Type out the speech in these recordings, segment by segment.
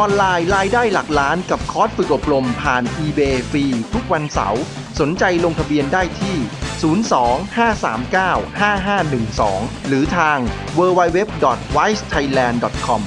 ออนไลน์รายได้หลักล้านกับคอร์สฝึกอบรมผ่าน eBay ฟรีทุกวันเสาร์สนใจลงทะเบียนได้ที่ 02-539-5512 หรือทาง www.wisethailand.com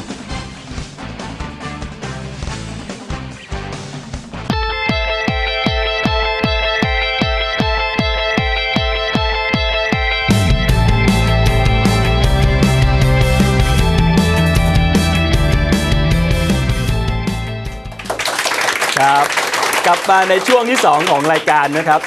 มาในช่วงที่ 2 ของรายการนะครับ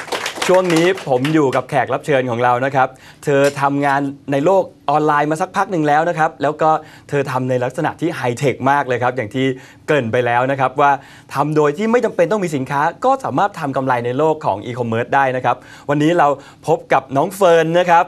ช่วงนี้ผมอยู่กับแขกรับเชิญของเรานะครับ เธอทำงานในโลกออนไลน์มาสักพักหนึ่งแล้วนะครับ แล้วก็เธอทำในลักษณะที่ไฮเทคมากเลยครับ อย่างที่เกริ่นไปแล้วนะครับ ว่าทำโดยที่ไม่จำเป็นต้องมีสินค้า ก็สามารถทำกำไรในโลกของอีคอมเมิร์ซได้นะครับ วันนี้เราพบกับน้องเฟิร์นนะครับ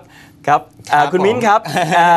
ครับอ่าครับคุณมิ้นผมครับอ่า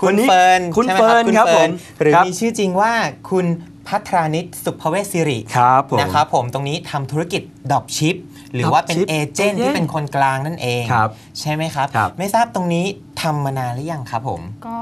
คุณวันนี้เฟิร์นคุณใช่ไหมเฟิร์นณครับผมหรือครับ มีชื่อจริงว่าคุณ พัทรานิตสุภเวศสิริครับผมนะครับผมตรงนี้ทำธุรกิจ dropship หรือว่าเป็น Dropship เอเจนต์ที่เป็นคนกลางนั่นเองครับใช่ไหมครับครับ ไม่ทราบตรงนี้ทำมานานหรือยังครับผม ก็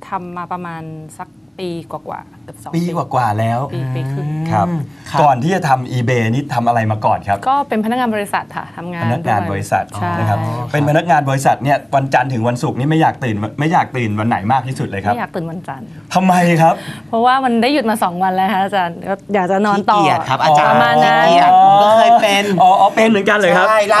ทำมาประมาณสัก ปีกว่าๆเกือบสองปีกว่าๆแล้วปีปีครึ่งครับครับ ก่อนที่จะทำ eBay นี่ทำอะไรมาก่อนครับ ก็เป็นพนักงานบริษัทค่ะทำงานพนักงานด้วยบริษัทใช่นะครับเป็นพนักงานบริษัทเนี่ยวันจันทร์ถึงวันศุกร์นี่ไม่อยากตื่นไม่อยากตื่นวันไหนมากที่สุดเลยครับไม่อยากตื่นวันจันทร์ ทำไมครับ เพราะว่ามันได้หยุดมา2วันแล้วค่ะอาจารย์ก็อยากจะนอนต่อขี้เกียจครับอาจารย์ประมาณนั้นขี้เกียจ ผมก็เคยเป็น อ๋ออ๋อเป็นเหมือนกันเลยครับ ใช่ลา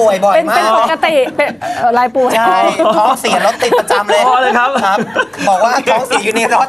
ป่วยบ่อยเป็นมาเป็นปกกติเป็นเอ่อลายปูใช่ท้องเสียรถติดประจำเลยอ๋อเลยครับครับ บอกว่าท้องเสียอยู่ในรถ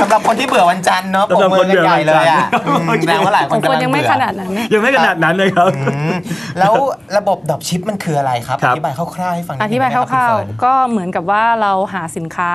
สำหรับคนที่เบื่อวันจันทร์เนาะปสำหรับมืคนเบื่อใหญ่เลยอะวันจันทร์อืมแสดงว่าหลายขคอนงกำคนลังยังไม่เบื่อขนาดนั้นนะยังไม่ขนาดนั้นเลยครับอืมแล้วระบบดรอปชิปมันคืออะไรครับครัอบธิบายคร่าวๆให้ฟังนิดอนึงธิบายได้คไหมณร่าวเฟิร์นๆก็เหมือนกับว่าเราหาสินค้า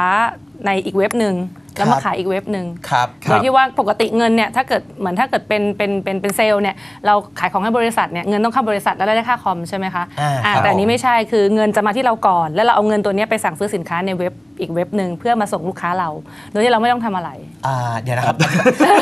ในอีกเว็บหนึ่ง แล้วครัมาบขายอีกเว็บหนึ่งครับครัโดบยที่ว่าปกติเงินเนี่ยถ้าเกิดเหมือนถ้าเกิดเป็นเป็นเป็นเป็นเซลล์เนี่ยเราขายของให้บริษัทเนี่ยเงินต้องเข้าบริษัทแล้วได้ค่าคอมใช่ไหมคะอ่าอ่าครับแต่อันนี้ผมไม่ใช่คือเงินจะมาที่เราก่อน แล้วเราเอาเงินตัวเนี้ยไปสั่งซื้อสินค้าในเว็บอีกเว็บหนึ่งเพื่อมาส่งลูกค้าเรา โดยที่เราไม่ต้องทำอะไรอ่าเดี๋ยวนะครับผ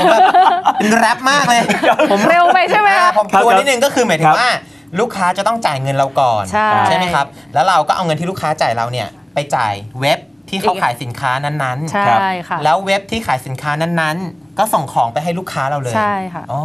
มแบบเป็นแรปมากเลยผมเร็วไปใช่ไหมอ่าคะผมครับตัวนิดนึงก็คือหมายถึครังบว่าลูกค้าจะต้องจ่ายเงินเราก่อนใช่ไหมครับ แล้วเราก็เอาเงินที่ลูกค้าจ่ายเราเนี่ยไปจ่ายเว็บ ที่เขาอีกขายสินค้านั้นใช่ค่ะๆแล้วเว็บที่ขายสินค้านั้นๆ ก็ส่งของไปให้ลูกค้าเราเลยใช่ค่ะอ๋อ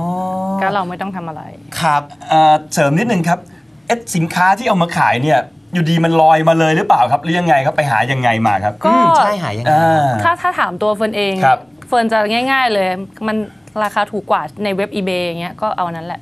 ก็เราไม่ต้องทำอะไรครับเอ่อเสริมนิดนึงครับเอ๊ะสินค้าที่เอามาขายเนี่ยอยู่ดีมันลอยมาเลยหรือเปล่าครับหรือยังไงครับไปหายังไงมาครับก็อืมใช่หายยังไงอ่าถ้าถ้าถามตัวเฟิร์นเองครับเฟิร์นจะง่าย ๆ เลย มันราคาถูกกว่าในเว็บ eBay อย่างเงี้ยก็เอานั้นแหละ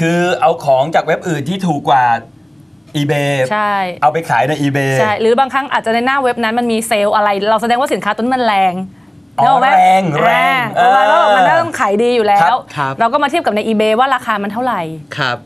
คือเอาของจากเว็บอื่นที่ถูกกว่า eBay ใช่ เอาไปขายใน eBay ใช่ หรือบางครั้งอาจจะในหน้าเว็บนั้นมันมีเซลล์อะไร เราแสดงว่าสินค้าตัวนั้นมันแรงอ๋อนึกกไหมแรงแรงอ่าประมาณว่าเออมันน่าต้องขายดีอยู่แล้ครัวบครับเราก็มาเทียบกับใน eBay ว่าราคามันเท่าไหร่ครับ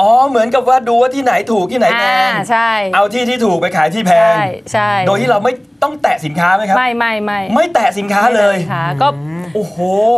อ๋อเหมือนกับว่าดูว่าที่ไหนถูกที่ไหนแพอ่างใช่ เอาที่ที่ถูกไปขายที่แพง ใช่ใช่โดยที่เราไม่ต้องแตะสินค้าไหมครับ ไม่ไม่ไม่ไม่แตะสินค้าเลยค่ะก็โอ้โห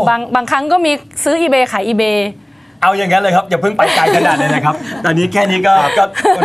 บางบางครั้งก็มีซื้อ eBay ขาย eBay เอาอย่างนั้นเลยครับอย่าเพิ่งไปไกลขนาดนั้นนะครับ ตอนนี้แค่นี้ก็ก็คน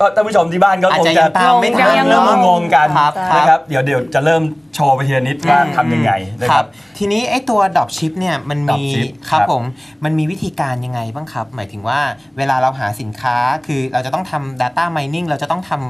ก็ท่านผู้ชมที่บ้านก็อาจคงจะจะยังตามไม่ทันยังเริ่มงงงงกันครับนะครับเดี๋ยวเดี๋ยวจะเริ่มโชว์ไปทีละนิดว่าทำยังไงนะคครัรับบทีนี้ไอ้ตัวดรอปชิปเนี่ยมันมี Dropship ครับครับผมมันมีวิธีการยังไงบ้างครับ หมายถึงว่าเวลาเราหาสินค้าคือเราจะต้องทำ Data Mining เราจะต้องทำ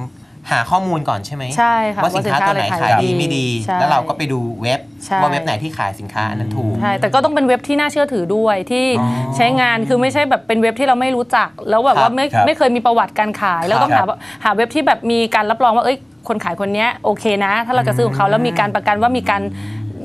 หาข้อมูลก่อนใช่ไหมใช่ค่ะว่าสินค้าตัวไหนว่าสินค้าขายอะไรขายดีดีไม่ดีใช่แล้วเราก็ไปดูเว็บใช่ว่าเว็บไหนที่ขายสินค้าอันนั้นถูกใช่แต่ก็ต้องเป็นเว็บที่น่าเชื่อถือด้วยที่อ๋อใช้งานคือไม่ใช่แบบเป็นเว็บที่เราไม่รู้จัก แล้วแบบครับว่าไม่ครับไม่เคยมีประวัติการขาย แล้วต้องครัหาบหาเว็บที่แบบมีการรับรองว่าเอ้ยคนขายคนเนี้ยโอเคนะ ถ้าเราจะซื้อของเขาแล้วมีการประกันว่ามีการ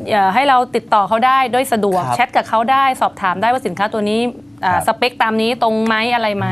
เอ่อให้เราติดต่อเขาได้ด้วยสะดวกครับแชทกับเขาได้สอบถามได้ว่าสินค้าตัวนี้อ่าครับสเปคตามนี้ตรงไหมอะไรไหม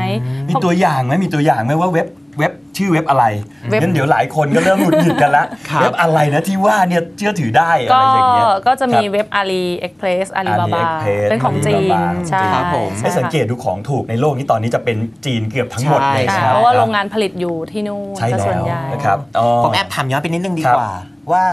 มีตัวอย่างไหมมีตัวอย่างไหมว่าเว็บ เว็บชื่อเว็บอะไรเว็บ งั้นเดี๋ยวหลายคนก็เริ่มหงุดหงิดกันละครับ เว็บอะไรนะที่ว่าเนี่ยเชื่อถือได้อะก็ไรอย่างเงี้ย ก็จะมีครับเว็บ AliExpress Alibaba AliExpress เป็นของจีน Alibaba ใช่ครับผม ใช่ให้สังเกตดูของถูกในโลกนี้ตอนนี้จะเป็นจีนเกือบทั้งหมดเลยใช่ค่ะนเพราะว่าโรงงานผลิตอยู่ที่นู่นใช่ซะแล้ส่วนวใหญ่ นะครับอ๋อ ผมแอบถามย้อนไปนิดนึงดีครับกว่า ว่า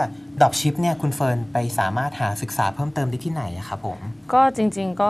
dropship เนี่ยคุณเฟิร์นไปสามารถหาศึกษาเพิ่มเติมได้ที่ไหนอะครับผม ก็จริงๆก็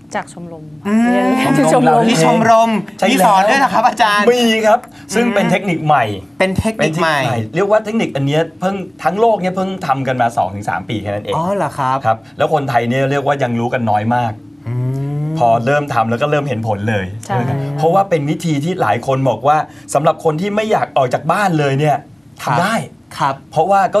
จากชมรมอืมเรียนเรียนที่ชมรมที่ชมรมใช่มีแล้วสอนด้วยนะครับอาจารย์ มีครับ ซึ่งเป็นเทคนิคใหม่เป็นเทคเป็นินคเทคใหม่นิคใหม่ เรียกว่าเทคนิคอันเนี้ยเพิ่งทั้งโลกเนี่ยเพิ่งทำกันมา 2-3 ปีแค่นั้นเองอ๋อเหรอครับครับ แล้วคนไทยเนี่ยเรียกว่ายังรู้กันน้อยมาก อืม พอเริ่มทำแล้วก็เริ่มเห็นผลเลย ใช่ไหมครับเพราะว่าเป็นวิธีที่หลายคนบอกว่าสำหรับคนที่ไม่อยากออกจากบ้านเลยเนี่ยครับ ทำได้ ครับ เพราะว่าก็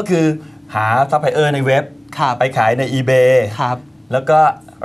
คือหาซัพพลายเออร์ในเว็บ ครับ ไปขายใน eBay ครับ แล้วก็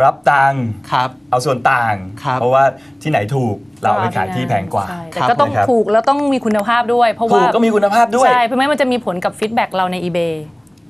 รับตังค์ครับ เอาส่วนต่าง ครับเพราะว่าที่ไหนถูกเราเอาไปขายที่แพงกว่า ใช่แต่ครับก็ต้องนะครับ ถูกแล้วต้องมีคุณภาพด้วย เพราะถูว่ากก็มีคุณภาพด้วย ใช่เพราะไม่งั้นมันจะมีผลกับฟีดแบ็กเราใน eBay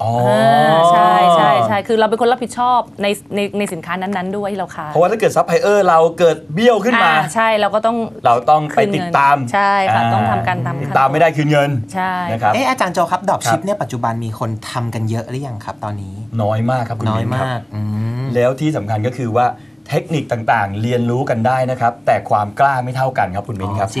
อ๋ออ่าใช่ใช่ใช่คือเราเป็นคนรับผิดชอบในในในสินค้านั้นๆ ด้วยที่เราขายเพราะว่าถ้าเกิดซัพพลายเออร์เราเกิดเบี้ยวขึ้นมาอ่ใช่เราก็ต้อง เราต้องไปติดตามใช่ค่ะาต้องทำการตามติดขั้นตามไม่ได้คืนเงินใช่ นะครับ เอ๊ะอาจารย์โจครับ dropship ครับ เนี่ยปัจจุบันมีคนทำกันเยอะหรือยังครับตอนนี้ น้อยมากครับคุณน้อยมิ้ครับ มากอืม แล้วที่สำคัญก็คือว่า เทคนิคต่างๆ เรียนรู้กันได้นะครับ แต่ความกล้าไม่เท่ากันครับคุณมิ้นครับ จ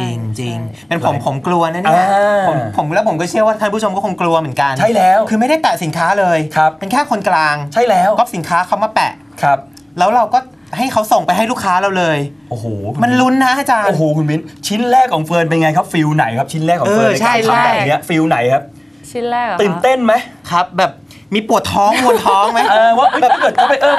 ริงจริงใช่เป็นผมผมกลัวนะเนี่ยอ่าผมผมแล้วผมก็เชื่อว่าท่านผู้ชมก็คงกลัวเหมือนกันใช่แล้ว คือไม่ได้แตะสินค้าเลยครับเป็นแค่คนกลางใช่แล้วก็สินค้าเขามาแปะครับ แล้วเราก็ให้เขาส่งไปให้ลูกค้าเราเลย โอ้โหคุณมันลุ้นนะอาจารย์ โอ้โห คุณมิ้น ชิ้นแรกของเฟิร์นเป็นไงครับ feel ไหนครับ ชิ้นแรกของเฟิร์นเออในใช่การทำแบบเนี้ย feel ไหนครับ ชิ้นแรกอะคะตื่นเต้นไหมครับ แบบ มีปวดท้องมวนท้องไหมเออว่าเอ้ยถ้าเกิดเขาไปเออ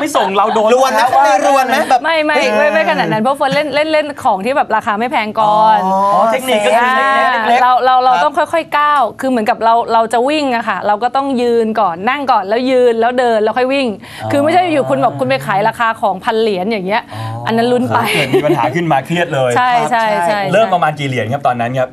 ไม่ส่งเราโดนรวนไหมลูกข้างค้าในว่ารวนไหมแบบไม่ไม่ไม่ไม่ขนาดนั้นเพราะเฟิร์นเล่นเล่นเล่นของที่แบบราคาไม่แพงก่อนอ๋ออ๋อเทคนิคก็คืออ่าเล็กๆเราเราเราครับต้องค่อยๆก้าวคือเหมือนกับเราเราจะวิ่งอะค่ะ เราก็ต้องยืนก่อนนั่งก่อนแล้วยืนแล้วเดินแล้วค่อยวิ่ง คือไม่ใช่อยู่คุณบอกคุณไปขายราคาของพันเหรียญอย่างเงี้ย อันนั้นลุ้นไปเกิดมีปัญหาขึ้นมาเครียดเลยใช่ใช่ครับใช่ใช่เริ่มประมาณกี่เหรียญครับตอนนั้นครับ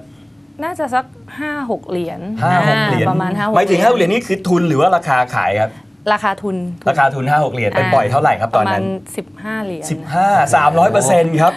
น่าจะสัก ห้าหกเหรียญห้าหกเหรียญประมาณห้าหกหมายถึงห้าหกเหรียญนี่คือทุนหรือว่าราคาขายครับ ราคาทุนราคาทุนห้าหกเหรียญไปปล่อยเท่าไหร่ครับตอนนั้น ประมาณสิบห้าเหรียญ15 300เปอร์เซ็นต์ครับ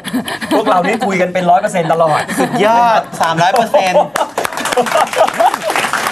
พวกเรานี่คุยกันเป็นร้อยเปอร์เซ็นต์ตลอดยอด 300เปอร์เซ็นต์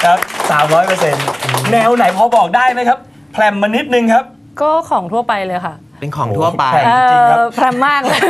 ครับ300เปอร์เซ็นต์แนวไหนพอบอกได้ไหมครับแพรมมานิดนึงครับ ก็ของทั่วไปเลยค่ะเป็นของทั่วไปแพงจริงๆครับเอ่อแพรมมากเลย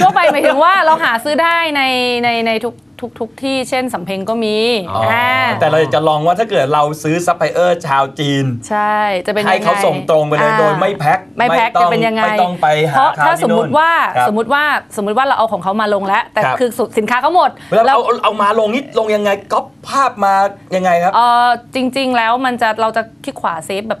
ทั่วไปหมายถึงว่าเราหาซื้อได้ในในในทุก ทุกทุกที่เช่นสำเพ็งก็มีอ๋ออาแต่เราจะลองว่าถ้าเกิดเราซื้อซัพพลายเออร์ชาวจีน ใช่จะเป็นยังไงให้เขาส่งตรงไปเลยอ่าโดยไม่แพ็คไม่แพ็คต้จะองเป็นยังไงไม่ต้องไปหาเพราะขยถ้าที่สมมตินู่นว่าครับสมมติว่าสมมติว่าเราเอาของเขามาลงแล้ว แต่ครับ คือสุดสินค้าเขาหมดแล้วแล้วเอาเอาเอามาลงนี่ลงยังไงก๊อปภาพมายังไงครับ เออจริงๆแล้วมันจะเราจะคลิกขวาเซฟแบบ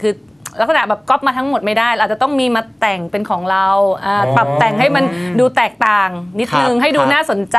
คือ ลักษณะแบบก๊อปมาทั้งหมดไม่ได้เราอาจจะต้องมีมาแต่งเป็นของเราอ่าอ๋อปรับแต่งให้มันดูแตกต่างนิดนึงครับให้ดูครับน่าสนใจ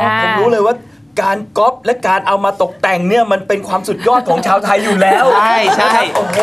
อ๋อผมรู้เลยว่า การก๊อปและการเอามาตกแต่งเนี่ยมันเป็นความสุดยอดของชาวไทยอยู่แล้วใช่ใช่โอ้โห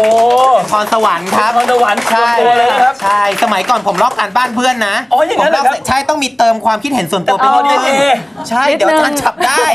พรสวรรค์ครับพรสวรรค์ใช่ตัวเลยนะครับใช่สมัยก่อนผมลอกการบ้านเพื่อนนะอ๋ออย่างนั้นผมลอกเหรอครับใช่ต้องมีเติมความคิดเห็นส่วนตัวไปอ๋อนิดนึง DNA ใช่นิดเดี๋ยวนึงอาจารย์จับได้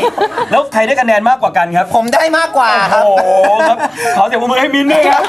แล้วใครได้คะแนนมากกว่ากันครับ ผมได้มากกว่าครับโอ้โหครับขอเสียงปรบมือให้มินด้วยครับ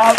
ครับ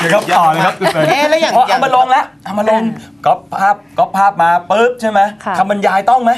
เดี๋ยวครับต่อเลยครับคุณเฟิร์นเอ๊ะแล้วอย่างพออย่าเอางมาลงแล้วเอามาลงก๊อปภาพก๊อปภาพมาปุ๊บใช่ไหมค่ะคำบรรยายต้องไหม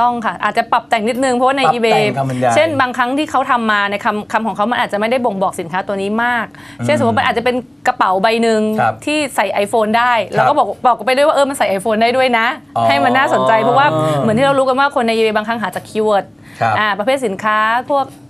ต้องค่ะ อาจจะปรับแต่งนิดนึงเพราะว่าใน ปรับแต่ง eBay คำบรรยายเช่นบางครั้งที่เขาทำมาในคำคำของเขามันอาจจะไม่ได้บ่งบอกสินค้าตัวนี้มาก เช่นสมมติมันอาจจะเป็นกระเป๋าใบหนึ่งครับที่ใส่ iPhone ได้ แล้วก็บอกบอกไปด้วยว่าเออมันใส่ iPhone ได้ด้วยนะ อ๋อให้มันน่าสนใจเพราะว่าเหมือนที่เรารู้กันว่าคนใน eBay บางครั้งหาจากคีย์เวิร์ดครับ อ่าประเภทสินค้าพวกอ่า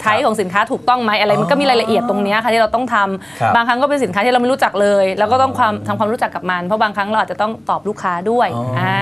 ไทครัป์บของสินค้าถูกต้องไหมอะไรมันก็มีรายละเอียดตรงเนี้ยค่ะที่เราต้องทำครับบางครั้งก็เป็นสินค้าที่เราไม่รู้จักเลย แล้วก็ต้องความทำความรู้จักกับมัน เพราะบางครั้งเราอาจจะต้องตอบลูกค้าด้วยอ๋ออ่อ่า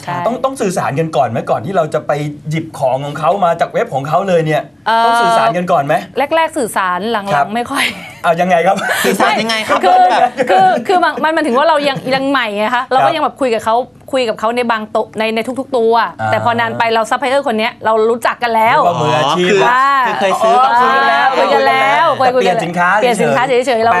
ใช่ต้องต้องสื่อสารกันก่อนไหมก่อนที่เราจะไปหยิบของของเขามาจากเว็บของเขาเลยเนี่ยเอ่อต้องสื่อสารกันก่อนไหมแรก ๆ สื่อสารหลัครังบๆไม่ค่อยเอายังไงครับสื่อสารยังไงครับคือแบบคือคือบางมันมันถึงว่าเรายังยังใหม่ไงคะเราคก็รับยังแบบคุยกับเขา คุยกับเขาในบางโตะในในทุก ๆ ตัว อ่า แต่พอนานไปเราซัพพลายเออร์คนเนี้ยเรารู้จักกันแล้วเรียกว่ามืออาชีพ คือว่าคือเคยซื้อกับคุยกันแล้วคุยกันแล้วคุยแต่เปลี่ยนกัสินค้าเปลี่ยนสินค้าเฉยๆเราแปล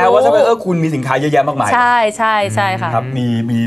รู้ว่าถ้าเออคุณมีสินค้าเยอะแยะมากมายใช่ใช่ใช่ค่ะ ครับมีมี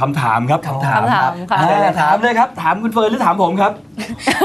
คำถามครับคำถามคำถามค่ะ อ่าถามเลยครับ ถามคุณเฟิร์นหรือถามผมครับ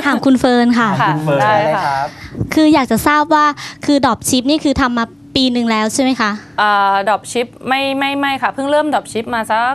ถามคุณเฟิร์นค่ะ ค่ะคุณเฟิร์น ได้ได้ค่ะครับ คืออยากจะทราบว่าคือ dropship นี่คือทำมาปีหนึ่งแล้วใช่ไหมคะ dropship ไม่ไม่ไม่ค่ะ เพิ่งเริ่ม dropship มาสัก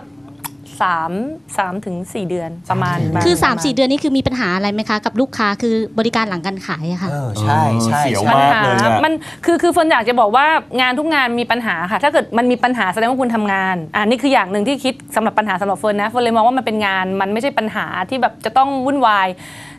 สามสามถึงสี่เดือนประมาณคือประมาณ3-4 เดือนนี่คือมีปัญหาอะไรไหมคะ กับลูกค้าคือบริการหลังการขายอะค่ะ เออใช่ใช่เสียวใช่มากปัญหาเลยอะมันคือคือเฟิร์นอยากจะบอกว่างานทุกงานมีปัญหาค่ะ ถ้าเกิดมันมีปัญหาแสดงว่าคุณทำงานอ่านี่คืออย่างหนึ่งที่คิดสำหรับปัญหาสำหรับเฟิร์นนะเฟิร์นเลยมองว่ามันเป็นงานมันไม่ใช่ปัญหาที่แบบจะต้องวุ่นวาย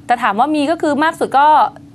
แต่ถามว่ามีก็คือมากสุดก็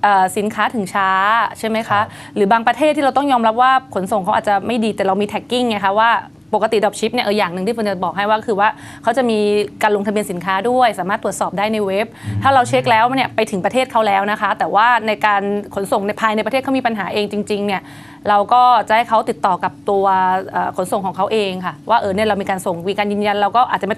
เอ่อสินค้าถึงช้าใช่ไหมคะ หรือบางประเทศที่เราต้องยอมรับว่าขนส่งเขาอาจจะไม่ดีแต่เรามี tracking ไงคะว่า ปกติ dropship เนี่ยเอออย่างหนึ่งที่เฟิร์นจะบอกให้ว่าคือว่าเขาจะมีการลงทะเบียนสินค้าด้วย สามารถตรวจสอบได้ในเว็บ ถ้าเราเช็คแล้วเนี่ยไปถึงประเทศเขาแล้วนะคะ แต่ว่าในการขนส่งในภายในประเทศเขามีปัญหาเองจริงๆเนี่ยเราก็จะให้เขาติดต่อกับตัวเอ่อขนส่งของเขาเองค่ะ ว่าเออเนี่ยเรามีการส่งมีการยืนยันเราก็อาจจะไม่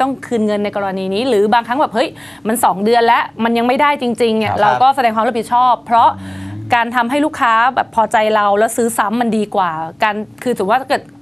ต้องคืนเงินในกรณีนี้ หรือบางครั้งแบบเฮ้ยมัน 2 เดือนแล้วมันยังไม่ได้จริงๆเนี่ยครับเราก็แสดงความรับผิดชอบ เพราะการทำให้ลูกค้าแบบพอใจเราแล้วซื้อซ้ำมันดีกว่า การคือถือว่าถ้าเกิดอ่า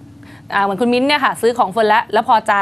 เหมือนคุณมิ้นท์เนี่ยค่ะซื้อของเฟิร์นแล้วแล้วพอใจ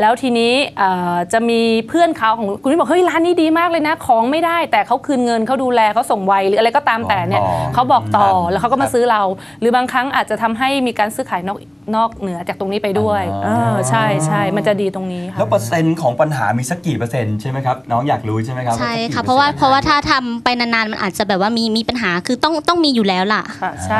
แล้วทีนี้เอ่อจะมีเพื่อนเขาของคุณมิ้นบอกเฮ้ยร้านนี้ดีมากเลยนะของไม่ได้ แต่เขาคืนเงินเขาดูแลเขาส่งไวหรืออะไรก็ตามแต่เนี่ยบอกต่อเขาบอกต่อครับแล้วเขาก็มาซื้อเรา หรือบางครั้งอาจจะทำให้มีการซื้อขายนอก นอกเหนือจากตรงนี้ไปด้วยอ๋อเออใช่ใช่มันจะดีตรงนี้ค่ะแล้วเปอร์เซ็นต์ของปัญหามีสักกี่เปอร์เซ็นต์ใช่ไหมครับน้องอยากรู้ใช่ไหมครับใช่สักกี่ค่ะปอเพราะว่าซ็นต์เพราะว่าถ้าทำไปนานๆมันอาจจะแบบว่ามีมีปัญหาคือต้องต้องมีอยู่แล้วล่ะค่ะใช่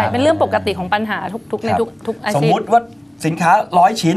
เป็นเรื่องปกติของปัญหาทุกทุกในทุกทุกอาสมชีพมุติว่าสินค้าร้อยชิ้น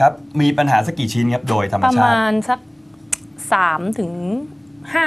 ครับมีปัญหาสักกี่ชิ้นครับโดยธรรมประชามาติณสักสามถึงห้า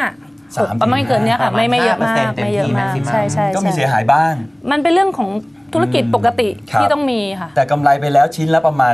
สามถึงประมาณไม่เกินเนี้ยปค่ะระมาณไม่ไม่เยอะมาก5%เต็มไม่เยอะที่มาก maximum ใช่ใช่ก็มีใช่เสียหายบ้าง มันเป็นเรื่องของ ธุรกิจปกติครับ ที่ต้องมีค่ะ แต่กำไรไปแล้วชิ้นละประมาณ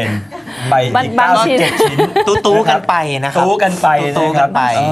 300%ไปบางอีกบางชิ้น 97 ชิ้นตู้ตู้ๆกันไปนะครับ ตู้กันไปตู้นะๆคกัรับนไปอ๋อ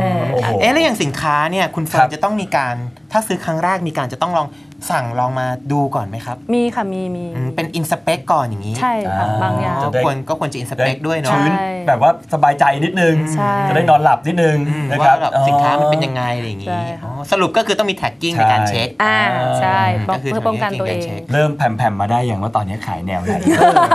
เออโอ้โห เอ๊ะแล้วอย่างสินค้าเนี่ยคุณเฟิครัร์บนจะต้องมีการ ถ้าซื้อครั้งแรกมีการจะต้องลอง สั่งลองมาดูก่อนไหมครับมีค่ะมีมีอืมเป็นอินสเปกก่อนอย่างนี้ใช่ค่ะอ่า บางอย่างก็ได้ ควรก็ควรจะอินสเปกด้วยเนาะชื้นใช่แบบว่าสบายใจนิดนึง ใช่ จะได้นอนหลับนิดนึงอืมนะคว่ารับแบบสินค้ามันเป็นยังไงอะไรอย่างใช่นี้ค่ะ อ๋อสรุปก็คือต้องมีแท็กกิ้งในการเช็ค อ่าใช่ป้องก็คือเพื่อป้องกันตัวเองทำให้เช็คเริ่มแพลมๆมาได้อย่างว่าตอนนี้ขายแนวไหน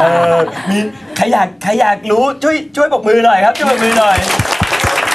เออมีใครอยากใครอยากรู้ช่วยช่วยปรบมือหน่อยครับช่วยปรบมือหน่อย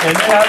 เห็นไหมครับ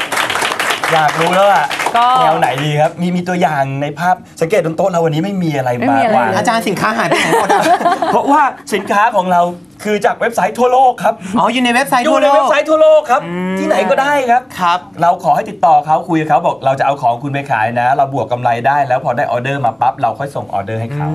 อยากรู้แล้วอะก็ แนวไหนดีครับ มีมีตัวอย่างในภาพสังเกตบนโต๊ะเราวันนี้ไม่มีอะไรไม่มามีอะไร วางอาจารย์สินค้าหายไปไหนหมดอะเพราะว่าสินค้าของเราคือจากเว็บไซต์ทั่วโลกครับอ๋อ อยู่ในเว็บไซต์อทั่ยู่วในโลเว็กบไซต์ทั่วโลกครับที่ไหนก็ได้ครับ ครับ เราขอให้ติดต่อเขาคุยกับเขาบอกเราจะเอาของคุณไปขายนะ เราบวกกำไรได้แล้วพอได้ออเดอร์มาปั๊บเราค่อยส่งออเดอร์ให้เขา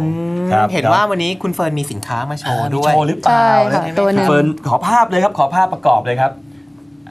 ครับเห็นว่าวันนี้คุณเฟิร์นมีสินค้ามาโชโชว์ว์ด้ด้ววยยโชว์หรือเปล่าใช่ค่ะนะตัวหนึ่ง เฟิร์นขอภาพเลยครับขอภาพประกอบเลยครับ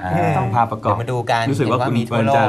อ่าอืมภาพประกอบเดี๋ยวมาดูกันรู้สึกว่าเห็นว่าคุณมีทั่วเฟิร์นโลกจะ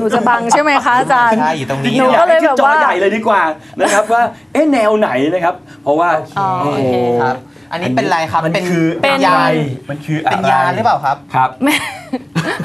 หนูจะบังใช่ไหมคะอาจารย์ใช่อยู่ตรงจรินี้งๆอยากหนูก็เลยให้ขึ้นจแบบอว่าใหญ่เลยดีกว่านะครับว่าเอ๊ะแนวไหนนะครับ เพราะว่าอ๋อโอเคครับ อันนี้เป็นอะไรครับมันเป็นคือเป็นอะไรมันคืออะไรเป็นยาหรือเปล่าครับครับ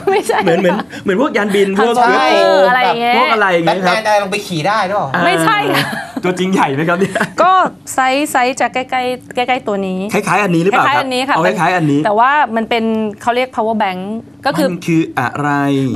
ไม่ใช่เหมือนเหมือนเหมือนพวกยานบินพวกใช่เรือโฟอะไรอย่างเงี้ยพวกอะไรอย่างแบเงี้ทยแมครับนได้ลงไปขี่ได้หรือเปล่าไม่ใช่ค่ะตัวจริงใหญ่ไหมครับเนี่ยก็ไซส์ไซส์จะใกล้ใกล้ใกล้ๆตัวนี้คล้ายๆอันนี้หรือคเปล่าล้ายคๆรับอันนี้ค่ะเอาคล้ายๆอันนี้ แต่ว่ามันเป็นเขาเรียก power bank ก็คือมันคืออะไร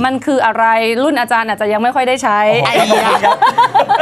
มันคืออะไรรุ่นอาจารย์อาจจะยังไม่ค่อยได้ใช้ไอ้ยา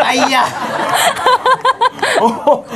ไอ้ยา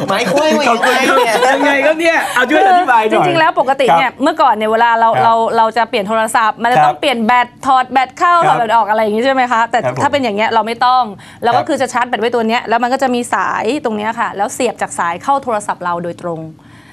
หมายคุ้ยว่ายังไงเนี่ยยังไงครับเนี่ยเอาช่วยอธิบายหจน่อยริงๆแล้วปกติเนี่ยเมื่อก่อนเนี่ยเวลาเราครับเราเราจะเปลี่ยนโทรศัพท์ มันจะครับต้องเปลี่ยนแบตถอดแบตเข้าคถรัอบดแบตออกอะไรอย่างนี้ใช่ไหมคะแต่ครับผมถ้าเป็นอย่างเงี้ยเราไม่ต้องเราครัก็บคือจะชาร์จแบตไว้ตัวเนี้ยแล้วมันก็จะมีสายตรงเนี้ยค่ะ แล้วเสียบจากสายเข้าโทรศัพท์เราโดยตรง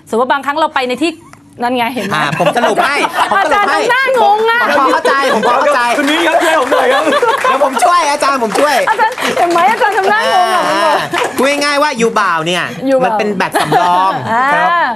สมมติว่าบางครั้งเราไปในที่นั่นไงเห็นไหมอ่าผมสรุปให้ผมอาสรุจารปย์ให้ทำหน้างงอะผมพอเข้าใจผมพอเข้าใจคุณมิ้นครับช่วยผมหน่อยครับเดี๋ยวผมช่วยอาจารย์ผมช่วยอาจารย์เห็นไหมอาจารย์ทำหน้างงอะมันบอก พูดง่ายๆว่ายูบ่าวเนี่ย ยูบ่าว มันเป็นแบตสำรอง อ่า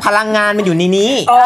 พลังงานมันอยู่ในนี้อ๋อ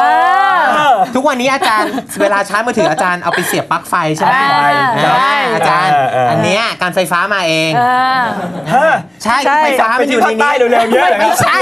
ทุกวันนี้อาจารย์ เวลาชาร์จมือถืออาจารย์เอาไปเสียบปลั๊กไฟใช่ไหมอ่า อ่าอาจารย์เออเอออัอันเนี้ยการไฟฟ้ามาเองอ่าฮะใช่ใช่ ไฟฟ้าไปมันอที่ยู่ภาในคใต้นี้เร็วๆเนี้ยเหรอคไม่รับ ใช่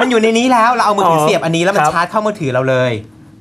มันอยู่ในนี้แล้วเราเอามือถือออเสียบอันนี้แล้วมันครับ ชาร์จเข้ามือถือเราเลย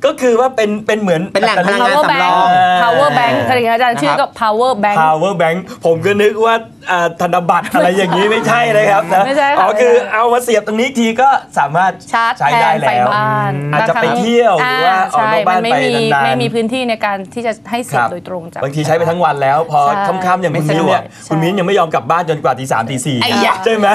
ก็คือว่าเป็นเป็นเหมือนเป็นแหล่งพลังงาน power สำร bank อง power bank อะไรอย่างเงี้ยอาจารย์ชื่อก็ power bank power bank ผมก็นึกว่าอ่าธนบัตรอะไรอย่างนี้ไม่ใช่เลยครับนะไม่ใช่ค่ะ อ๋อคือไม่ใช่เอามาเสียบตรงนี้ทีก็สามารถชาร์จใช้แทได้นไฟแล้วบ้านอาจจะไปเที่ยวหรือว่าออกใช่นอกบ้านมันไม่ไปมีนานๆ ไม่มีพื้นที่ในการที่จะให้เสียบโดยตรงจาก บางทีใช้ไปทั้งวันแล้ว พอใช่ค่ำๆอย่างคุณมิ้นเนี่ยไม่สะดวกคุณมิ้นยังไม่ยอมกลับบ้านจนกว่าตีสามตีสี่ไอ้ยะ ใช่ไหม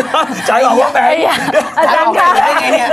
ก็ใช้ของว่าแบงไอ้ค์ยะอาจารย์เอคะไปได้ไงเนี่ย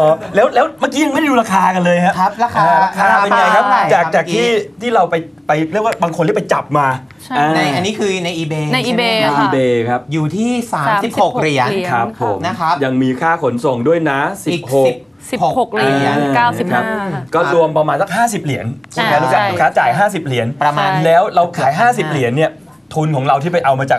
อ๋อแล้วแล้วเมื่อกี้ยังไม่ได้ดูราคากันเลยครับครับราคาอ่ราคาเป็นไงครับเท่าไหร่จากครับจากเมื่อกี้ที่ที่เราไปไปเรียกว่าบางคนเรียกไปจับมาใช่อ่าในอันนี้คือใน eBay ใน eBay ใช่ไหมในครับค่ะ eBay ครับอยู่ที่ 36 เหรียญครับผมนะครับยังมีค่าขนส่งด้วยนะอีก16 16 เหรียญอ่า95 ก็รวมประมาณสัก 50 เหรียญใช่ลูกค้าใช่ลูกค้าจ่าย 50 เหรียญประมาณใช่แล้วเราขาย 50 เหรียญเนี่ยทุนของเราที่ไปเอามาจา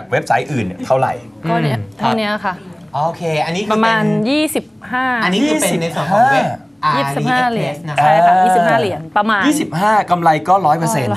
กเว็บไซต์อื่นเนี่ยเท่าไหร่ก็เนี่ยอืมเท่านี้ค่ะ โอเค อันนี้คือประมาณ เป็น25 อันนี้คือเป็นในส่วนของเว็บ 25 เหรียญ AliExpress นะคใช่รับค่ะ 25 เหรียญ ประมาณ 25กำไรก็100%เปอร์เซ็นต์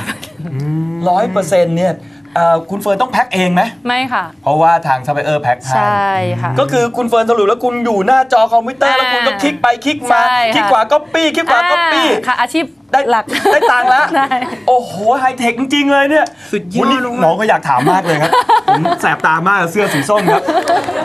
ร้อยเปอร์เซ็นต์เนี่ยเอ่อคุณเฟิร์นต้องแพ็คเองไหมไม่ค่ะ เพราะว่าทางซัพพลายเออร์แพ็คให้ ใช่ค่ะ ก็คือคุณเฟิร์นสรุปแล้วคุณอยู่หน้าจอคอมพิวเตอร์แล้วคุณก็คลิกไปคลิกมา ใช่ค่ะ คลิกขวาก็ปี้คลิกขวาก็ปี้ อ่าค่ะ อาชีพ ได้หลักได้ตังค์แล้วได้โอ้โหไฮเทคจริงๆเลยเนี่ยสุดยอดวันนี้ลงมา น้องก็อยากถามมากเลยครับ ผมแสบตามากกับเสื้อสีส้มครับ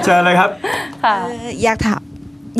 เชิญเลยครับ ค่ะ เอ่ออยากถาม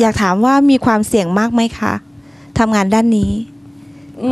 อยากถามว่ามีความเสี่ยงมากไหมคะทำงานด้านนี้อื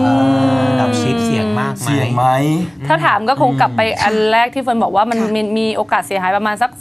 ม dropship เสี่ยงมากไหม เสี่ยงไหม ถ้าถามก็คงกลับไปอันแรกที่เฟิร์นบอกว่ามันมีมีโอกาสเสียหายประมาณสัก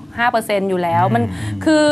3-5%อยู่แล้ว มันคือ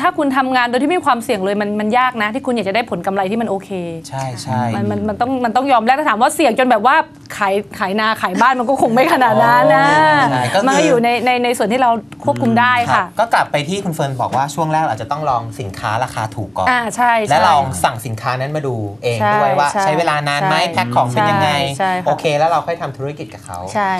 ถ้าคุณทำงานโดยที่ไม่มีความเสี่ยงเลยมันมันยากนะ ที่คุณอยากจะได้ผลกำไรที่มันโอเค ใช่ใช่มันมันมันต้องมันต้องยอมแลกถ้าถามว่าเสี่ยงจนแบบว่าขายขายนาขายบ้านมันก็คงไม่ขนาดนั้นนะใช่ก็คือมันก็อยู่ในในในส่วนที่เราควบคุมได้รัค่ะบก็กลับไปที่คุณเฟิร์นบอกว่าช่วงแรกเราอาจจะต้องลองสินค้าราคาถูกก่อนอ่าใช่ใช่และลองสั่งสินค้านั้นมาดูเองใช่ด้วยว่าใช่ใช้เวลานานไหมใช่แพ็คของเป็นยังไงใช่ค่ะโอเค แล้วเราค่อยทำธุรกิจกับเขาใช่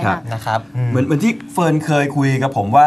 ครัค่ะบนะครับเหมือนเหมือนที่เฟิร์นเคยคุยกับผมว่า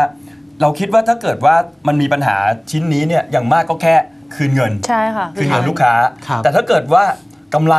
เราคิดว่าถ้าเกิดว่ามันมีปัญหาชิ้นนี้เนี่ยอย่างมากก็แค่คืนเงิน ใช่ค่ะ คืนเงินลูกค้า ครับ แต่ถ้าเกิดว่ากำไร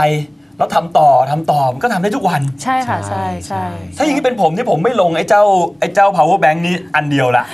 แล้วทำต่อทำต่อมันก็ทำได้ทุกวัน ใช่ค่ะ ใช่ใช่ถ้าอย่างนี้เป็นผมที่ผมไม่ลงไอ้เจ้าไอ้เจ้า power bank นี้อันเดียวละ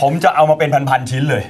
ผมจะเอามาเป็นพันๆชิ้นเลย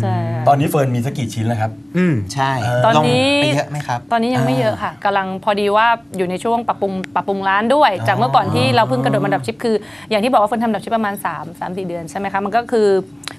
ใช่ค่ะ ตอนนี้เฟิร์นมีสักกี่ชิ้นแล้วครับ อืมใช่เออตอนลงนี้ไปเยอะไหมครับ ตอนนี้ยังไม่เยอะค่ะกำลังพอดีว่าอยู่ในช่วงปรับปรุงปรับปรุงร้านด้วย จากเมื่อก่อนที่เราเพิ่งกระโดดมาดับชิปคือ อย่างที่บอกว่าเฟิร์นทำดับชิปประมาณ 3 3 4 เดือนใช่ไหมคะมันก็คือ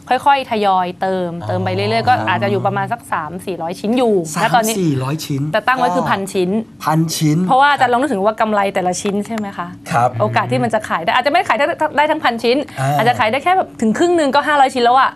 ค่อยๆ ทยอยเติมเติมไปเรื่อยๆ ก็อาจจะอยู่ประมาณสัก 3 4 0 0 ชิ้นอยู่ณตอนนี้สี่ร้อยชิ้นแต่ตั้งไว้คือพันชิ้น พันชิ้น เพราะว่าอาจารย์ลองนึกถึงว่ากำไรแต่ละชิ้นใช่ไหมคะครับ โอกาสที่มันจะขายได้อาจจะไม่ขายได้ได้ทั้งพันชิ้น อ่า อาจจะขายได้แค่แบบถึงครึ่งหนึงก็ 500 ชิ้นแล้วอะ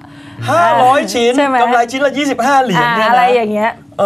ห้าร้อยชิ้นใช่ไหม กำไรชิ้นละ 25 เหรียญอ่าเนี่ยอะไรนะอย่างเงี้ย เอ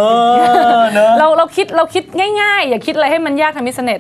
อเนอะเราเราคิดเราคิดง่ายๆ อย่าคิดอะไรให้มันยากทำ business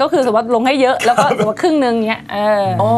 ก็คือสมมติว่าลงให้เยอะแล้วก็สมมติว่าครึ่งหนึงเงี้ยเออออ๋อ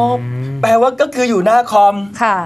แปลว่าก็คืออยู่หน้าคอม ค่ะ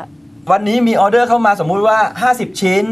วันนี้มีออเดอร์เข้ามาสมมุติว่า 50 ชิ้น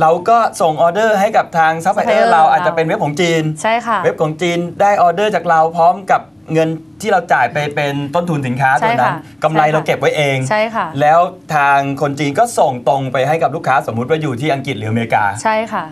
เราก็ส่งออเดอร์ให้กับทางซัพพลายเออ supplier ร์เราเราอาจจะเป็นเว็บของจีน ใช่ค่ะ เว็บของจีนได้ออเดอร์จากเราพร้อมกับ เงินที่เราจ่ายไปเป็นต้นทุนสินค้าใช่ตัวนั้นค่ะกำไรใช่ค่ะเราเก็บไว้เองใช่ค่ะ แล้วทางคนจีนก็ส่งตรงไปให้กับลูกค้าสมมุติว่าอยู่ที่อังกฤษหรืออเมริกาใช่ค่ะ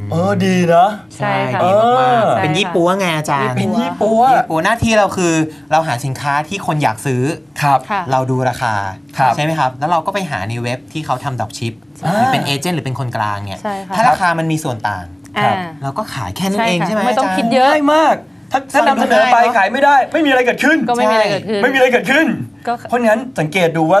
เออดีเนาะใช่ค่ะดีมากเออๆเป็นยี่ปัวไงอาจารย์เป็นยี่ปัวยี่ปัวหน้าที่เราคือ เราหาสินค้าที่คนอยากซื้อครับค่ะเราดูราคาครับใช่ไหมครับ แล้วเราก็ไปหาในเว็บที่เขาทำ dropship หรือเป็น agent หรือเป็นคนกลางเนี่ยใช่ค่ะถ้าราคามันมีส่วนต่างครัอ่าบเราก็ขายแค่นั้นใช่เองค่ะใช่ไหมไม่ต้องาจารคิดเยอะง่ายมาก ถ้าถ้านำเสนอไปง่ายเนอะขายไม่ได้ ไม่มีอะไรเกิดขึ้นก็ไม่มีอะไรเกิดขึ้นไม่มีอะไรเกิดขึ้นก็เพราะงั้นสังเกตดูว่า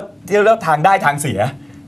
เรียกว่าทางได้ทางเสีย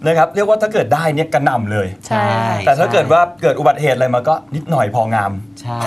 นะครับเรียกว่าถ้าเกิดได้เนี่ยกระหน่ำเลย ใช่ค่ะแต่ถ้าเกิดว่าเกิดอุบัติเหตุอะไรมาก็นิดหน่อยพองามใช่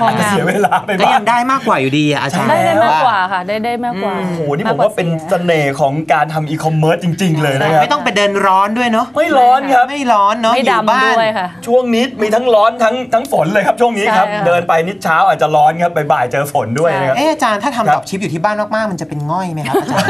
พองาม อาจจะเสียเวลาไปบ้าง ก็ยัง ได้มากกว่าอยู่ดีอะอาจารย์ ได้ได้มากกว่าว่ค่ะ ได้ได้มากกว่าโอ้โหนี่ผมว่าเป็นเสน่ห์ของการทำอีคอมเมิร์ซจริง ๆ เลยนะครับ ไม่ต้องไปเดินร้อนด้วยเนาะไม่ร้อนครับ ไม่ร้อนเนาะไม่อยู่ดำบ้านด้วยค่ะ ช่วงนี้มีทั้งร้อนทั้งทั้งฝนเลยครับ ช่วงนี้ครับ ใช่ค่ะ เดินไปนิดเช้าอาจจะร้อนครับบ่ายๆเจอฝนด้วยนะครับ เอออาจารย์ถ้าครับทำบดรอปชิปอยู่ที่บ้านมากๆมันจะเป็นง่อยไหมครับอาจารย์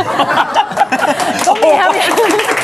เดี๋ยว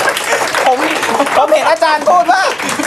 ผมผมเห็นอาจารย์พูดว่า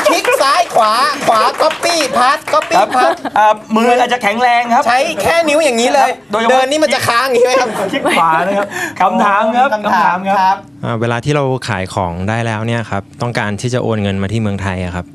คลิกซ้ายขวาขวา copy paste copy ครับ paste อ่ามืออาจจะแข็งแรงครับ ใช้แค่นิ้วอย่างนี้เลย โดยเฉพาะ เดินนี่มันจะค้างอย่างนี้ไหมครับคลิกขวานะครับคำถามครับคำถามครับ อ่าเวลาที่เราขายของได้แล้วเนี่ยครับต้องการที่จะโอนเงินมาที่เมืองไทยอะครับ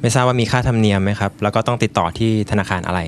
ไม่ทราบว่ามีค่าธรรมเนียมไหมครับ แล้วก็ต้องติดต่อที่ธนาคารอะไร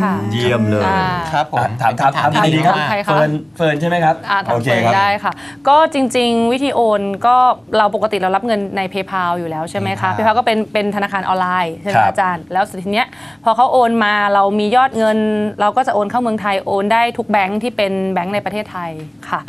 ค่ะ เยี่ยมเลยอ่าครับผมอะถามถามถามเป็นคำดีคำครับถามใครคะ เฟิร์นเฟิร์นใช่ไหมครับอ่าโอเคทำเปิดครับ ได้ค่ะ ก็จริงๆ วิธีโอนก็เราปกติเรารับเงินใน PayPal อยู่แล้วใช่ไหมคะ PayPal PayPal ก็เป็นเป็นธนาคารออนไลน์ใช่ไหมครับ อาจารย์ แล้วทีเนี้ยพอเขาโอนมาเรามียอดเงิน เราก็จะโอนเข้าเมืองไทยโอนได้ทุกแบงค์ที่เป็นแบงค์ในประเทศไทยค่ะ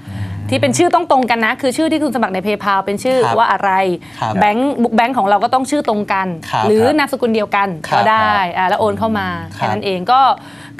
ที่เป็นชื่อต้องตรงกันนะ คือชื่อที่คุณสมัครใน PayPal เป็นชื่อครับว่าอะไรครับ bank book แบงก์ของเราก็ต้องชื่อตรงกัน ครับหรือครับนามสกุลเดียวกันครับก็ได้อ่าแล้วโอนเข้ามาครับ แค่นั้นเองก็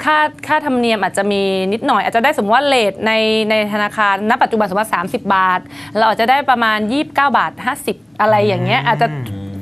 ค่าค่าธรรมเนียมอาจจะมีนิดหน่อย อาจจะได้สมมติว่า rate ในในธนาคารณปัจจุบันสมมติว่า30 บาท เราอาจจะได้ประมาณ 29 บาท 50 อะไรอย่างเงี้ยอาจจะ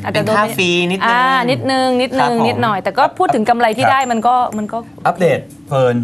อาจจะเป็นค่า fee นิดนึง อ่านิดนึงนิดนึงครับงผม นิดหน่อย แต่ก็พูดถึงกำไรที่ครับ ได้มันก็มันก็ อัปเดตเฟิร์น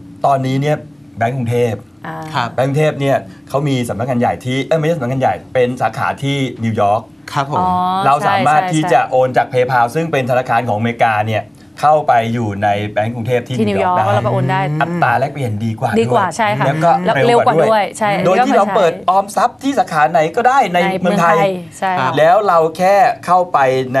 ตอนนี้เนี่ยแบงก์กรุงเทพอ่า ครับแบงก์กรุงเทพเนี่ยเขามีสำนักงานใหญ่ที่เอ้ยไม่ใช่สำนักงานใหญ่เป็นสาขาที่นิวยอร์กครับผมอ๋อเราสามารถใช่ที่ใช่จะโอนจาก PayPal ซึ่งเป็นธนาคารของอเมริกาเนี่ยเข้าไปอยู่ในแบงก์กรุงเทพที่ที่นิวยอร์กได้แล้วเราก็โอนได้อัตราแลกเปลี่ยนดีกว่าดีกว่าด้วยใช่ค่ะแล้วก็แล้วเร็เร็ววกกว่าว่าด้ด้ววยยใช่โดยที่เราเปิดออมทรัพย์ที่สาขาไหนก็ได้ในในเมืองไทยใช่ค่ะแล้วเราแค่เข้าไปใน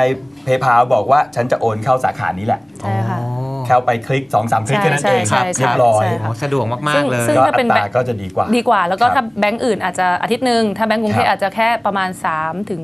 PayPal บอกว่าฉันจะโอนเข้าสาขานี้แหละใช่ค่ะ เข้าไปคลิก2อสามคลิกใช่แค่นั้นเองใช่ใช่เรียบร้อยใช่โอ้สะดวกมาก ๆ เลยซึ่งก็ถ้าอัเป็นตแบรางค์ก็จะดีกว่า ดีกว่า แล้วก็ครับถ้าแบงก์อื่นอาจจะอาทิตย์หนึ่งถ้าแบงก์กรุงเทพครับอาจจะแค่ประมาณ3ถึง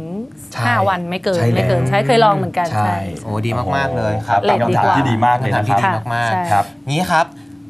ใช่5วันไม่เกินใช่ไม่เกินแล้วใช่เคยลองเหมือนกันใช่ใช่โอ้ดีมาก ๆ เลยครับ rate ดีกว่าคำถามที่ดีมากเลยคำถามที่ดีมากนะครับใช่ๆครับงี้ครับ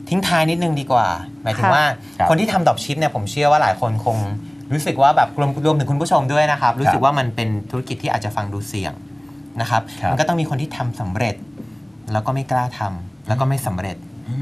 ทิ้งท้ายนิดนึงดีกว่า หมายถึงค่ะว่าครับคนที่ทำ dropship เนี่ยผมเชื่อว่าหลายคนคงรู้สึกว่าแบบรวมรวมถึงคุณผู้ชมด้วยนะครับ รู้สึกว่ามันเป็นธุรกิจที่อาจจะฟังดูเสี่ยงนะครับครับมันก็ต้องมีคนที่ทำสำเร็จ แล้วก็ไม่กล้าทำแล้วก็ไม่สำเร็จ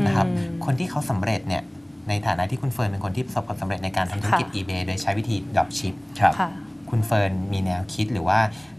นะครับอืมคนที่เขาสำเร็จเนี่ยในฐานะที่คุณเฟิร์นเป็นคนที่ประสบความสำเร็จในการทำธุรกิจค่ะ eBay โดยใช้วิธี dropship ครับค่ะคุณเฟิร์นมีแนวคิดหรือว่า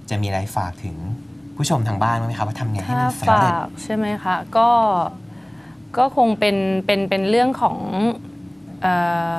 จะมีอะไรฝากถึงผู้ชมทางบ้านบ้างไหมครับว่าทำไงให้ถ้ามันสำเร็จใช่ไหมคะก็ก็คงเป็นเป็นเป็นเรื่องของเอ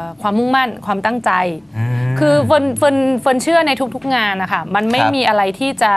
อความมุ่งมั่นความตั้งใจ คือเฟิร์นเฟิร์นเฟิร์นเชื่อในทุกๆงานนะคะมันไม่ครับมีอะไรที่จะ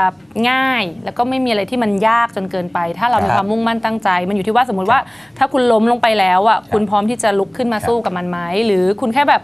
ง่าย แล้วก็ไม่มีอะไรที่มันยากจนเกินไป ถ้าเรามีครับความมุ่งมั่นตั้งใจ มันอยู่ที่ว่าสมมติว่า ถ้าคุณล้มลงไปแล้วอะคุณพร้อมที่จะลุกขึ้นมาสู้กับมันไหมหรือคุณแค่แบบ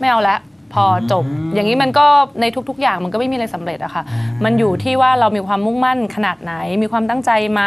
ไม่เอาละพอจบ อย่างนี้มันก็ในทุก ๆ อย่างมันก็ไม่มีอะไรสำเร็จอะค่ะมันอยู่ที่ว่าเรามีความมุ่งมั่นขนาดไหน มีความตั้งใจไหม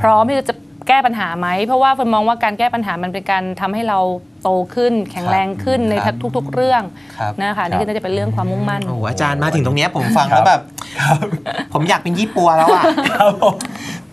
พร้อมที่จะ แก้ปัญหาไหม เพราะว่าเฟิร์นมองว่าการแก้ปัญหามันเป็นการทำให้เราโตขึ้น แข็งแรงขึ้นในครับทุก ๆ เรื่องครับ นะคะนี่ก็น่าจะเป็นเรื่องความมุ่งมั่น โอ้โหอาจารย์มาถึงตรงเนี้ยผมฟังแล้วแบบผมอยากเป็นยี่ปัวแล้วอะ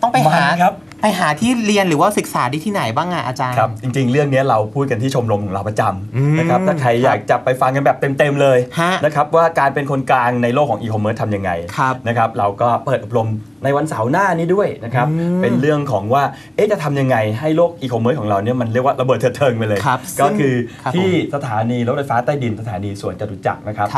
ต้องไปหา มันครับ ไปหาที่เรียนหรือว่าศึกษาที่ที่ไหนบ้างอะอาจารย์ ครับ จริง ๆ เรื่องนี้เราพูดกันที่ชมรมของเราประจำอืมนะครับถ้าใครอยากจะไปฟังกันแบบเต็ม ๆ เลยฮะนะครับว่าการเป็นคนกลางในโลกของอีคอมเมิร์ซทำยังไงครับ นะครับเราก็เปิดอบรม ในวันเสาร์หน้านี้ด้วยนะครับอืมเป็นเรื่องของว่าเอ๊ะจะทำยังไงให้โลกอีคอมเมิร์ซของเราเนี่ยมันเรียกว่าระเบิดเถิดเทิงไปเลยครับก็คือครับที่ผมสถานีรถไฟฟ้าใต้ดินสถานีสวนจตุจักรนะครับค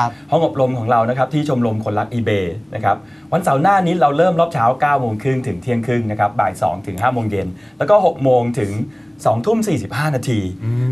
รับห้องอบรมของเรานะครับที่ชมรมคนรัก eBay นะครับวันเสาร์หน้านี้เราเริ่มรอบเช้า9โมงครึ่งถึงเที่ยงครึ่งนะครับบ่าย2ถึง5โมงเย็นแล้วก็6โมงถึง2ทุ่ม 45 นาที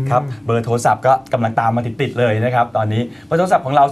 ครับเบอร์โทรศัพท์ก็กำลังตามมาติด ๆ เลยนะครับ ตอนนี้เบอร์โทรศัพท์ของเรา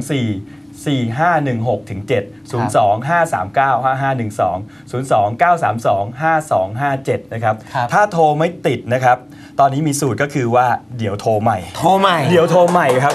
02624 4516ถึง7 02 539 5512 02 932 5257 นะครับ ครับ ถ้าโทรไม่ติดนะครับ ตอนนี้มีสูตรก็คือว่าเดี๋ยวโทรใหม่ โทรใหม่เดี๋ยวโทรใหม่ครับ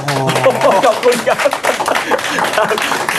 ขอบคุณครับ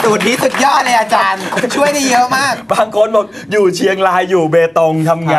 สูตรนี้สุดยอดเลยอาจารย์ ช่วยได้เยอะมาก บางคนบอกอยู่เชียงรายอยู่เบตงทำไง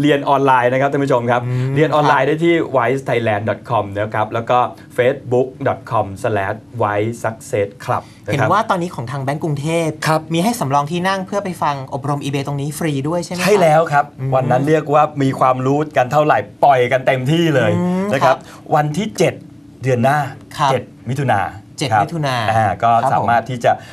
เรียนออนไลน์นะครับท่านผู้ชมครับ เรียนออนไลน์ได้ที่ wisethailand.com นะครับแล้วก็ facebook.com/wisesuccessclub นะเห็นครับว่าตอนนี้ของทางแบงก์กรุงเทพครับมีให้สำรองที่นั่งเพื่อไปฟังอบรม eBay ตรงนี้ฟรีด้วยใช่ไหมใช่แล้วครับ วันนั้นเรียกว่ามีความรู้กันเท่าไหร่ปล่อยกันเต็มที่เลยอืมนะครับครับวันที่ 7 เดือนหน้าครับ7มิถุนา เจ็ดครับมิถุนาอ่ก็ครับผมสามารถที่จะ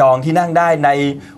จองที่นั่งได้ใน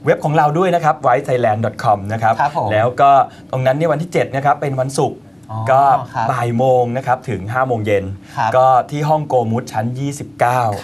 เว็บของเราด้วยนะครับ whitethailand.com นะครับครับผมแล้วก็ตรงนั้นเนี่ยวันที่7นะครับเป็นวันศุกร์อ๋อ ก็ครับบ่ายโมงนะครับถึง 5 โมงเย็น ครับก็ที่ห้องโกมุตชั้น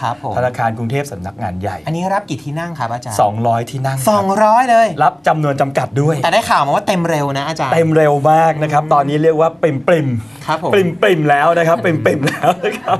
ครับผม 29 ธนาคารกรุงเทพสำนักงานใหญ่ อันนี้รับกี่ที่นั่งครับอาจารย์200 ที่นั่งครับสองร้อยเลย รับจำนวนจำกัดด้วย แต่ได้ข่าวมาว่าเต็มเร็วนะอาจารย์ เต็มเร็วมากนะครับ ตอนนี้เรียกว่าปริมปริมครับผมปริมปริมแล้วนะครับปริมปริมแล้วนะครับ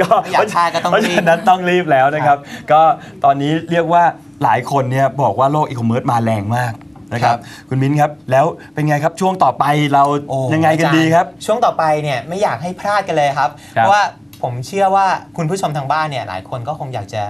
ก็อยากทายก็ต้องเพราะรีบ ฉะนั้นต้องรีบแล้วนะครับ ก็ตอนนี้เรียกว่าหลายคนเนี่ยบอกว่าโลกอีคอมเมิร์ซมาแรงมาก นะครับ คุณมิ้นครับ แล้วเป็นไงครับช่วงต่อไปเราโอ้ยังไงกันอาจาย์ดีครับ ช่วงต่อไปเนี่ยไม่อยากให้พลาดกันเลยครับครับ เพราะว่าผมเชื่อว่าคุณผู้ชมทางบ้านเนี่ยหลายคนก็คงอยากจะ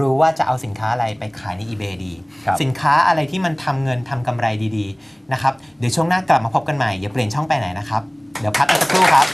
รู้ว่าจะเอาสินค้าอะไรไปขายใน eBay ดีครับสินค้าอะไรที่มันทำเงินทำกำไรดีๆนะครับ เดี๋ยวช่วงหน้ากลับมาพบกันใหม่อย่าเปลี่ยนช่องไปไหนนะครับ เดี๋ยวพักกันสักครู่ครับ